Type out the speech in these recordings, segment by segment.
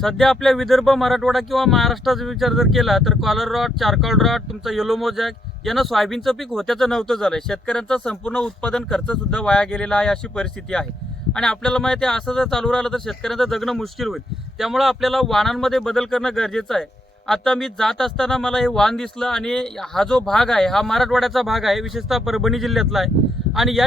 सध्या आपल्या विदर्भ मराठवाडा किंवा महाराष्ट्राचा विचार जर केला तर कॉलर रॉट चारकॉल रॉट तुमचं येलो मोजॅक यांना सोयाबीनचं पीक होत्याचं नव्हतं झालंय. शेतकऱ्यांचा संपूर्ण उत्पादन खर्च सुद्धा वाया गेलेला आहे अशी परिस्थिती आहे. आणि आपल्याला माहिती आहे असं जर चालू राहिलं तर शेतकऱ्यांचं जगणं मुश्किल होईल. त्यामुळं आपल्याला वाहनांमध्ये बदल करणं गरजेचं आहे. आता मी जात असताना मला हे वाहन दिसलं आणि हा जो भाग आहे हा मराठवाड्याचा भाग आहे विशेषतः परभणी जिल्ह्यातला आहे. आणि या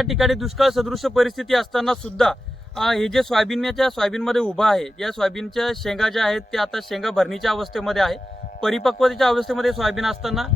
ठिकाणी दुष्काळ सदृश्य परिस्थिती असताना सुद्धा हे जे सोयाबीनच्या सोयाबीनमध्ये उभा आहे या सोयाबीनच्या शेंगा ज्या आहेत त्या आता शेंगा भरणीच्या अवस्थेमध्ये आहे. परिपक्वतेच्या अवस्थेमध्ये सोयाबीन असताना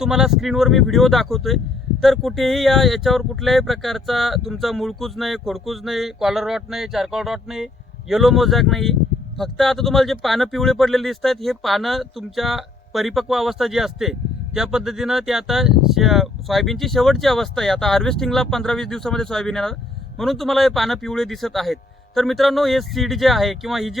तुम्हाला स्क्रीनवर मी व्हिडिओ दाखवतोय. तर कुठेही या याच्यावर कुठल्याही प्रकारचा तुमचा मुळकूज नाही खोडकूज नाही कॉलर रॉट नाही चारकॉल रॉट नाही येलो मोजॅक नाही. फक्त आता तुम्हाला जे पानं पिवळे पडलेले दिसत आहेत हे पानं तुमच्या परिपक्व अवस्था जी असते त्या पद्धतीनं ते आता सोयाबीनची शेवटची अवस्था आहे. आता हार्वेस्टिंगला पंधरा वीस दिवसामध्ये सोयाबीन येणार. म्हणून तुम्हाला हे पानं पिवळे दिसत आहेत. तर मित्रांनो हे सीड जे आहे किंवा ही जी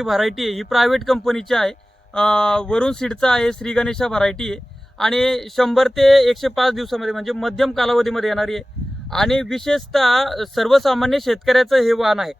व्हरायटी आहे ही प्रायव्हेट कंपनीची आहे. वरुण सीडचा आहे श्री गणेशा व्हरायटी आहे. आणि शंभर ते एकशे पाच दिवसामध्ये म्हणजे मध्यम कालावधीमध्ये येणारी आहे. आणि विशेषतः सर्वसामान्य शेतकऱ्याचं हे वाहन आहे.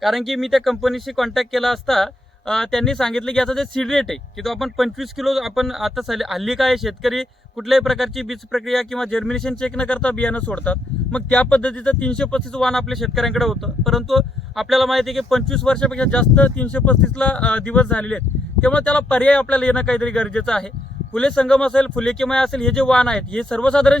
कारण की मी त्या कंपनीशी कॉन्टॅक्ट केला असता त्यांनी सांगितलं की याचा जे सीड रेट आहे की तो आपण पंचवीस किलो आपण आता सल- हल्ली काय शेतकरी कुठल्याही प्रकारची बीज प्रक्रिया किंवा जर्मिनेशन चेक न करता बियाणं सोडतात. मग त्या पद्धतीचं तीनशे पस्तीस वाहन आपल्या शेतकऱ्यांकडे होतं. परंतु आपल्याला माहिती आहे की पंचवीस वर्षापेक्षा जास्त तीनशे पस्तीसला दिवस झालेले आहेत. त्यामुळे त्याला पर्याय आपल्याला येणं काहीतरी गरजेचं आहे. फुले संगम असेल फुले किमय असेल हे जे वाहन आहेत हे सर्वसाधारण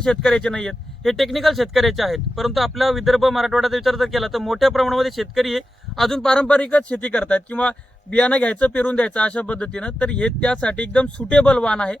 शेतकऱ्याचे नाही आहेत. हे टेक्निकल शेतकऱ्याचे आहेत. परंतु आपला विदर्भ मराठवाड्याचा विचार जर केला तर मोठ्या प्रमाणामध्ये शेतकरी हे अजून पारंपरिकच शेती करतात किंवा बियाणं घ्यायचं पेरून द्यायचं अशा पद्धतीनं तर हे त्यासाठी एकदम सुटेबल वाहन आहे.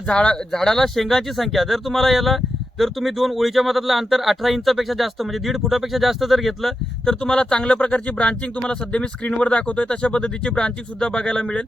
झाडा झाडाला शेंगांची संख्या. जर तुम्हाला याला जर तुम्ही दोन ओळीच्या मधातलं अंतर अठरा इंचापेक्षा जास्त म्हणजे दीड फुटापेक्षा जास्त जर घेतलं तर तुम्हाला चांगल्या प्रकारची ब्रांचिंग तुम्हाला सध्या मी स्क्रीनवर दाखवतोय. तशा पद्धतीची ब्रांचिंग सुद्धा बघायला मिळेल.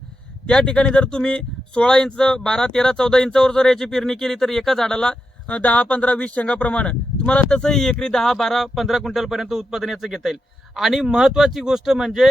त्या ठिकाणी जर तुम्ही सोळा इंच बारा तेरा चौदा इंचावर जर याची पेरणी केली तर एका झाडाला दहा पंधरा वीस शेंगाप्रमाणे तुम्हाला तसंही एकरी दहा बारा पंधरा क्विंटलपर्यंत उत्पादन याचं घेता येईल. आणि महत्त्वाची गोष्ट म्हणजे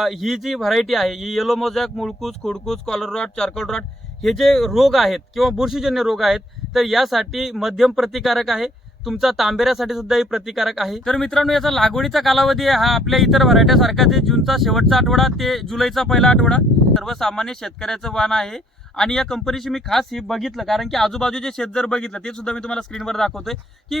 ही जी व्हरायटी आहे ही येलो मोजॅक मुळकूज खोडकूज कॉलर रॉट चारकोल रॉट हे जे रोग आहेत किंवा बुरशीजन्य रोग आहेत तर यासाठी मध्यम प्रतिकारक आहे. तुमचा तांबेऱ्यासाठी सुद्धा ही प्रतिकारक आहे. तर मित्रांनो याचा लागवडीचा कालावधी आहे हा आपल्या इतर व्हरायट्या जे जूनचा शेवटचा आठवडा ते जुलैचा पहिला आठवडा. सर्वसामान्य शेतकऱ्याचं वाण आहे. आणि या कंपनीशी मी खास हे बघितलं कारण की आजूबाजूचे शेत जर बघितलं ते सुद्धा मी तुम्हाला स्क्रीनवर दाखवतोय की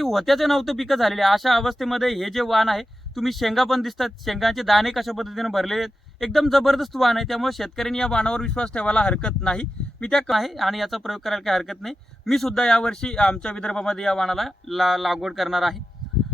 होत्याचे नव्हतं पिकं झालेले अशा अवस्थेमध्ये हे जे वाण आहे तुम्ही शेंगा पण दिसतात. शेंगांचे दाणे कशा पद्धतीने भरलेले आहेत? एकदम जबरदस्त वाण आहे. त्यामुळे शेतकऱ्यांनी या वाणावर विश्वास ठेवायला हरकत नाही. मी त्या आहे? आणि याचा प्रयोग करायला काही हरकत नाही. मी सुद्धा यावर्षी आमच्या विदर्भामध्ये या वाणाला ला लागवड करणार आहे.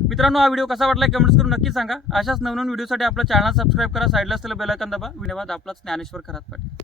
मित्रांनो हा व्हिडिओ कसा वाटला कमेंट्स करून नक्की सांगा. अशाच नवनवीन व्हिडिओसाठी आपला चॅनल सबस्क्राईब करा. साईडला असलेलं बेलायकन दाबा. धन्यवाद आपलाच ज्ञानेश्वर खरात पाटील